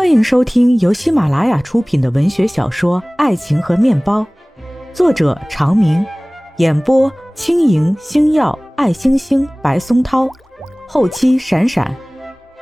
欢迎收听由喜马拉雅出品的文学小说《爱情和面包》，作者长明，演播轻盈、星耀、爱星星、白松涛，后期闪闪。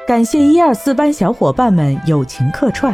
感谢一二四班小伙伴们友情客串。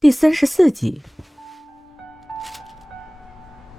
第三十四集，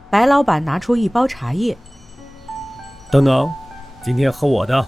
白老板拿出一包茶叶，等等，今天喝我的。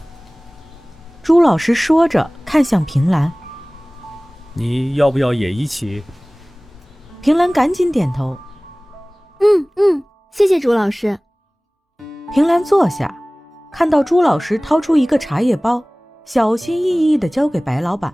朱老师说着，看向平兰：“你要不要也一起？”平兰赶紧点头：“嗯嗯，谢谢朱老师。”平兰坐下，看到朱老师掏出一个茶叶包，小心翼翼地交给白老板。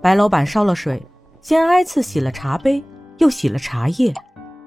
白老板烧了水，先挨次洗了茶杯，又洗了茶叶，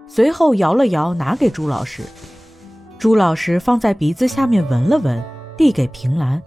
随后摇了摇，拿给朱老师。朱老师放在鼻子下面闻了闻，递给平兰。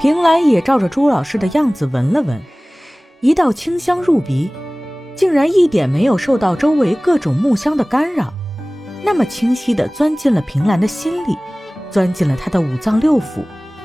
平兰也照着朱老师的样子闻了闻，一道清香入鼻，竟然一点没有受到周围各种木香的干扰，那么清晰地钻进了平兰的心里，钻进了她的五脏六腑，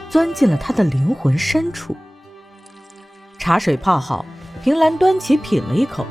钻进了她的灵魂深处。茶水泡好，平兰端起品了一口，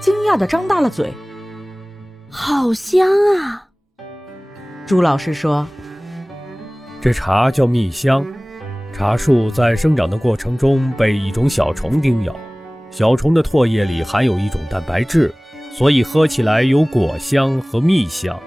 惊讶地张大了嘴：“好香啊！”朱老师说：“这茶叫蜜香。”茶树在生长的过程中被一种小虫叮咬，小虫的唾液里含有一种蛋白质，所以喝起来有果香和蜜香。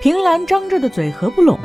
平兰张着的嘴合不拢。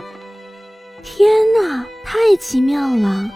天哪，太奇妙了！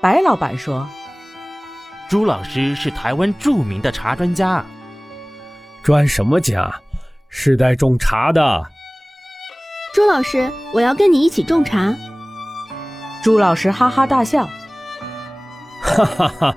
白老板说：“朱老师是台湾著名的茶专家。专什么家？世代种茶的。朱老师，我要跟你一起种茶。”朱老师哈哈大笑，哈哈哈！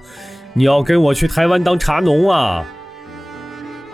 你要跟我去台湾当茶农啊？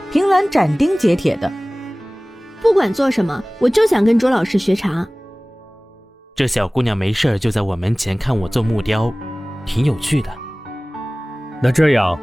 平兰斩钉截铁的，不管做什么，我就想跟朱老师学茶。这小姑娘没事就在我门前看我做木雕，挺有趣的。那这样，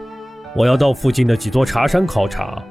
我要到附近的几座茶山考察，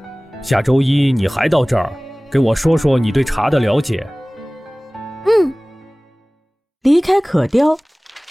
下周一你还到这儿，给我说说你对茶的了解。嗯。离开可雕，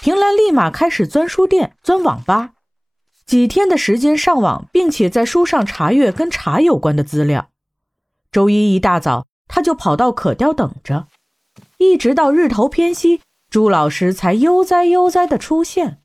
平兰立马开始钻书店、钻网吧，几天的时间上网，并且在书上查阅跟茶有关的资料。周一一大早，他就跑到可雕等着，一直到日头偏西，朱老师才悠哉悠哉的出现。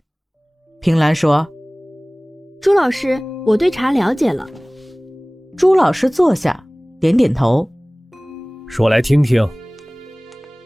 平兰说：“朱老师，我对茶了解了。”朱老师坐下，点点头，说来听听。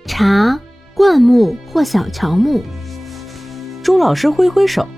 茶。灌木或小乔木。朱老师挥挥手，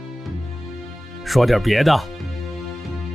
说点别的。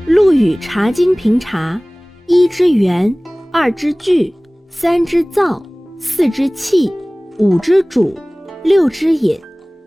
陆羽《茶经》评茶：一之源，二之聚，三之燥，四之气，五之主，六之饮，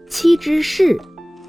七之事，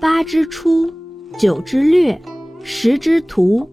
八之出，九之略，十之图。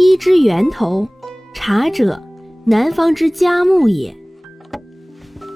一之源头，茶者，南方之佳木也。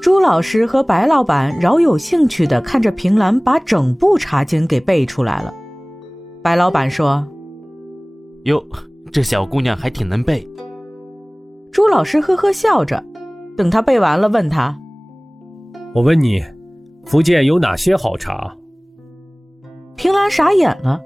朱老师和白老板饶有兴趣地看着平兰把整部《茶经》给背出来了。白老板说：“哟，这小姑娘还挺能背。”朱老师呵呵笑着，等他背完了，问他：“我问你，福建有哪些好茶？”平兰傻眼了。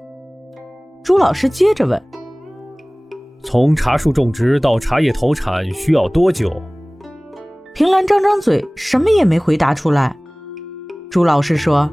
朱老师接着问：“从茶树种植到茶叶投产需要多久？”平兰张张嘴，什么也没回答出来。朱老师说：“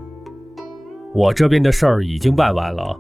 我这边的事儿已经办完了，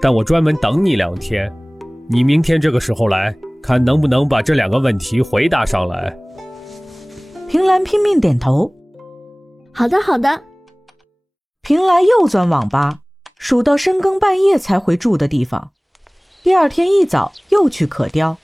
但我专门等你两天。你明天这个时候来看，能不能把这两个问题回答上来？”平兰拼命点头：“好的，好的。”平兰又钻网吧，数到深更半夜才回住的地方。第二天一早又去可雕，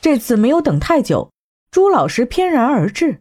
这次没有等太久。朱老师翩然而至，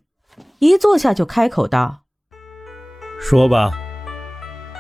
一坐下就开口道：“说吧。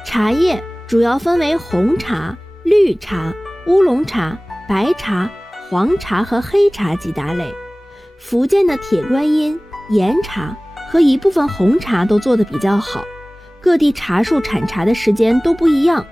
茶叶主要分为红茶、绿茶、乌龙茶、白茶、黄茶和黑茶几大类。福建的铁观音、岩茶和一部分红茶都做得比较好。各地茶树产茶的时间都不一样。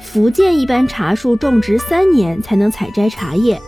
福建一般茶树种植三年才能采摘茶叶，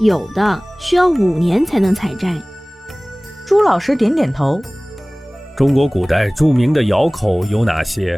有的需要五年才能采摘。”朱老师点点头。中国古代著名的窑口有哪些？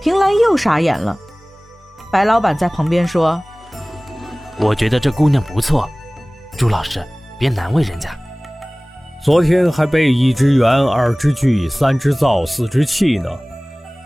平兰又傻眼了。白老板在旁边说：“我觉得这姑娘不错，朱老师别难为人家。昨天还背一只圆，二只锯，三只灶，四只器呢。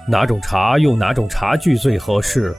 哪种茶用哪种茶具最合适？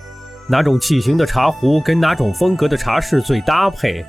哪种器型的茶壶跟哪种风格的茶室最搭配？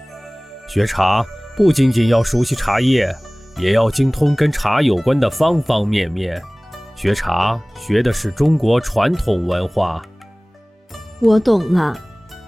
学茶不仅仅要熟悉茶叶，也要精通跟茶有关的方方面面。学茶学的是中国传统文化。”我懂了，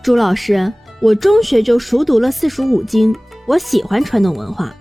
朱老师，我中学就熟读了四书五经，我喜欢传统文化。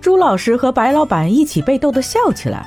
朱老师和白老板一起被逗得笑起来。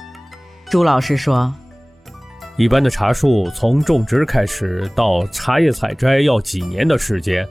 朱老师说：“一般的茶树从种植开始到茶叶采摘要几年的时间，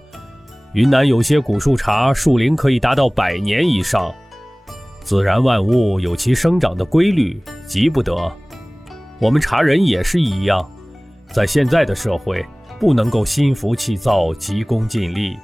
云南有些古树茶树龄可以达到百年以上。自然万物有其生长的规律，急不得。我们茶人也是一样。”在现在的社会，不能够心浮气躁、急功近利，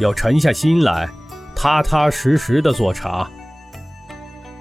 要沉下心来，踏踏实实的做茶。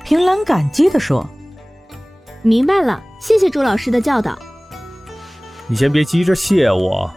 平兰感激地说：“明白了，谢谢朱老师的教导。你先别急着谢我，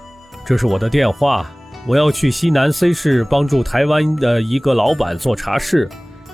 这是我的电话。我要去西南 C 市帮助台湾的一个老板做茶室，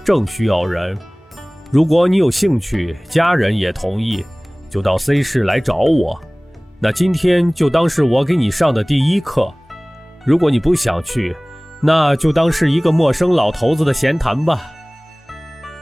正需要人。如果你有兴趣，家人也同意，就到 C 市来找我。”那今天就当是我给你上的第一课，如果你不想去，那就当是一个陌生老头子的闲谈吧。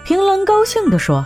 平兰高兴地说：“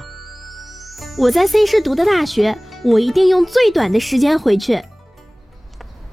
我在 C 市读的大学，我一定用最短的时间回去。”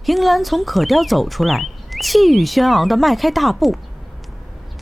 平兰从可雕走出来，气宇轩昂地迈开大步，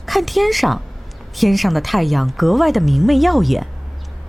看天上，天上的太阳格外的明媚耀眼；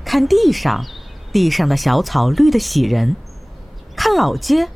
看地上，地上的小草绿得喜人。看老街，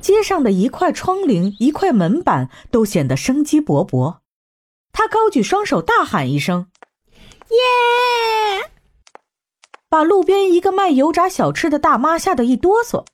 街上的一块窗棂、一块门板都显得生机勃勃。他高举双手，大喊一声：“耶！”把路边一个卖油炸小吃的大妈吓得一哆嗦。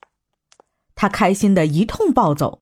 他开心的一通暴走，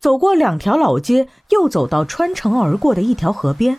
走过两条老街，又走到穿城而过的一条河边。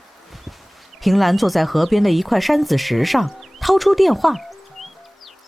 平兰坐在河边的一块山子石上，掏出电话：“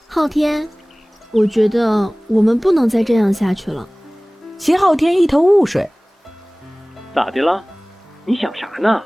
昊天。”我觉得我们不能再这样下去了。齐昊天一头雾水。咋的了？你想啥呢？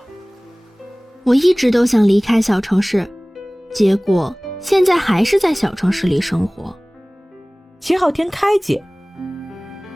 我一直都想离开小城市，结果现在还是在小城市里生活。齐昊天开解：“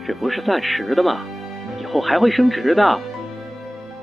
这不是暂时的吗？以后还会升职的。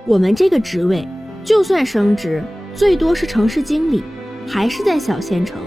我们这个职位，就算升职，最多是城市经理，还是在小县城。”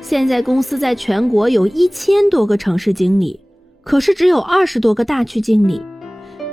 现在公司在全国有一千多个城市经理，可是只有二十多个大区经理。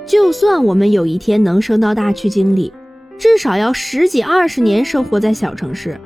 就算我们有一天能升到大区经理，至少要十几二十年生活在小城市。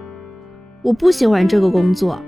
我不喜欢这个工作，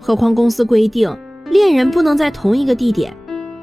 何况公司规定恋人不能在同一个地点。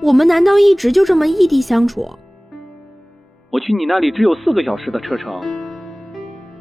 我们难道一直就这么异地相处？我去你那里只有四个小时的车程。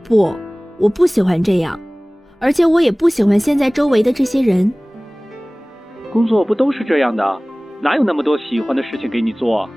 不，我不喜欢这样。而且我也不喜欢现在周围的这些人。工作不都是这样的？哪有那么多喜欢的事情给你做？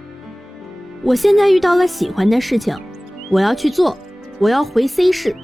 我现在遇到了喜欢的事情，我要去做。我要回 C 市。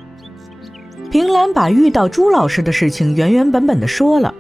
平兰把遇到朱老师的事情原原本本的说了。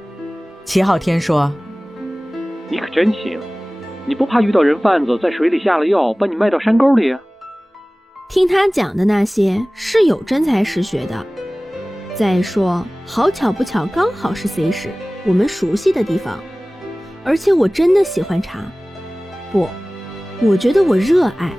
齐昊天说：“你可真行，你不怕遇到人贩子在水里下了药，把你卖到山沟里？”听他讲的那些是有真才实学的。再说，好巧不巧，刚好是 C 市，我们熟悉的地方。而且我真的喜欢茶，不，我觉得我热爱，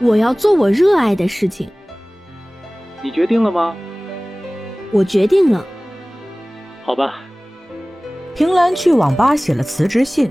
我要做我热爱的事情。你决定了吗？我决定了。好吧。平兰去网吧写了辞职信，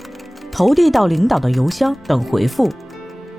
投递到领导的邮箱，等回复。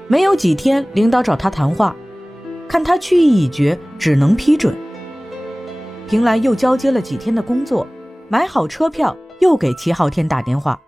没有几天，领导找他谈话，看他去意已决，只能批准。平兰又交接了几天的工作，买好车票，又给齐昊天打电话。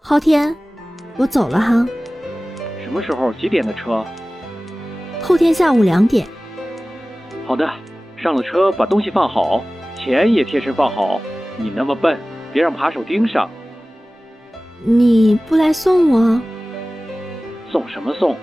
昊天，我走了哈。什么时候？几点的车？后天下午两点。好的，上了车把东西放好，钱也贴身放好。你那么笨，别让扒手盯上。你不来送我？送什么送？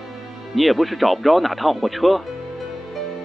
你也不是找不着哪趟火车。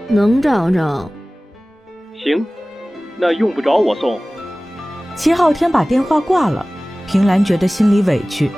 能找着。行，那用不着我送。齐昊天把电话挂了，平兰觉得心里委屈。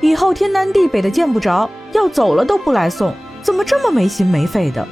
以后天南地北的见不着，要走了都不来送，怎么这么没心没肺的？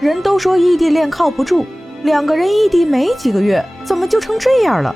人都说异地恋靠不住，两个人异地没几个月，怎么就成这样了？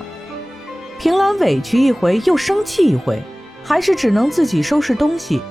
平兰委屈一回，又生气一回，还是只能自己收拾东西。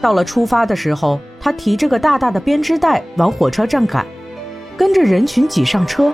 到了出发的时候，他提着个大大的编织袋往火车站赶，跟着人群挤上车，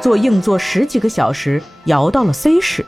坐硬座十几个小时，摇到了 C 市。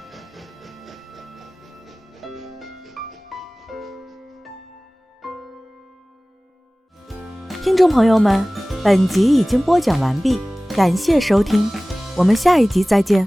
听众朋友们，本集已经播讲完毕，感谢收听，我们下一集再见。